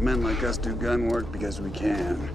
men like us do gun work because we can.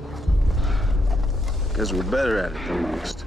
Because we're better at it than most.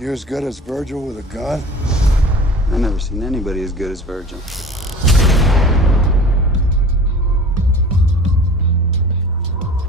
You're as good as Virgil with a gun? I've never seen anybody as good as Virgil.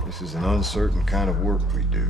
This is an uncertain kind of work we do.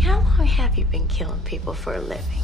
How long have you been killing people for a living?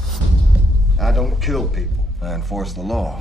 I don't kill people. I enforce the law.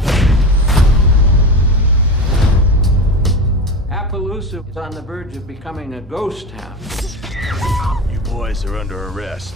Appaloosa is on the verge of becoming a ghost town. You boys are under arrest.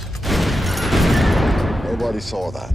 Nobody saw that.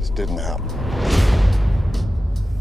This didn't happen.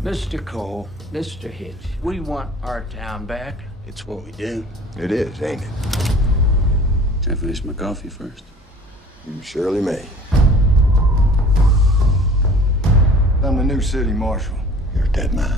Mr. Cole, Mr. Hitch, we want our town back. It's what we do. It is, ain't it? Can I finish my coffee first? You surely may. I'm the new city marshal. You're a dead man.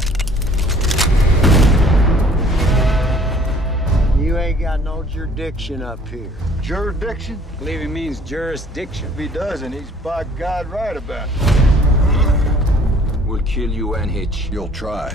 Ain't got no jurisdiction up here. Jurisdiction? I believe he means jurisdiction. If he doesn't, he's by God right about it. We'll kill you and Hitch. You'll try.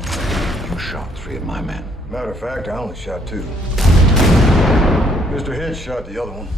You shot three of my men. Matter of fact, I only shot two. Mr. Hitch shot the other one.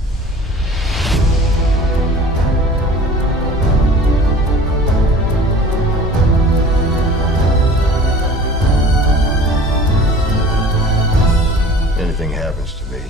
Happens to me,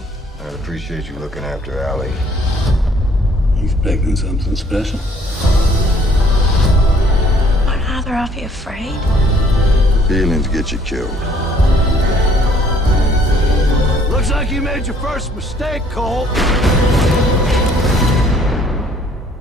I'd appreciate you looking after Allie. You expecting something special? Aren't either of you afraid? Feelings get you killed. Looks like you made your first mistake, Cole.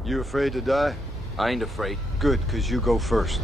You afraid to die? I ain't afraid. Good, because you go first.